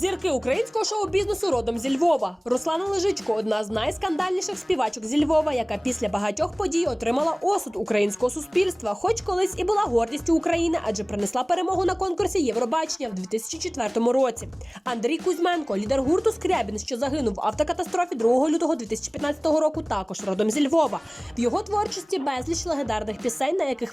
Зірки українського шоу-бізнесу родом зі Львова. Руслана Лежичко одна з найскандальніших співачок зі Львова, яка після багатьох подій отримала осуд українського суспільства, хоч колись і була гордістю України, адже принесла перемогу на конкурсі Євробачення в 2004 році. Андрій Кузьменко, лідер гурту Скрябін, що загинув в автокатастрофі 2 лютого 2015 року, також родом зі Львова. В його творчості безліч легендарних пісень, на яких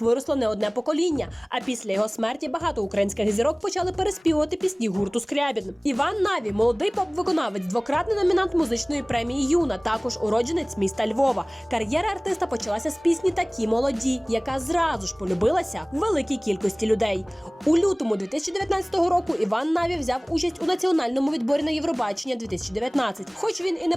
виросло не одне покоління. А після його смерті багато українських зірок почали переспівувати пісні гурту Скрябін. Іван Наві, молодий поп-виконавець, двократний номінант музичної премії Юна, також уродженець міста Львова. Кар'єра артиста почалася з пісні Такі молоді, яка зразу ж полюбилася великій кількості людей. У лютому 2019 року Іван Наві взяв участь у національному відборі на Євробачення 2019. Хоч він і не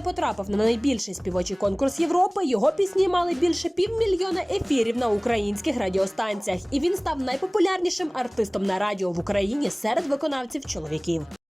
потрапив на найбільший співочий конкурс Європи, його пісні мали більше півмільйона ефірів на українських радіостанціях, і він став найпопулярнішим артистом на радіо в Україні серед виконавців чоловіків.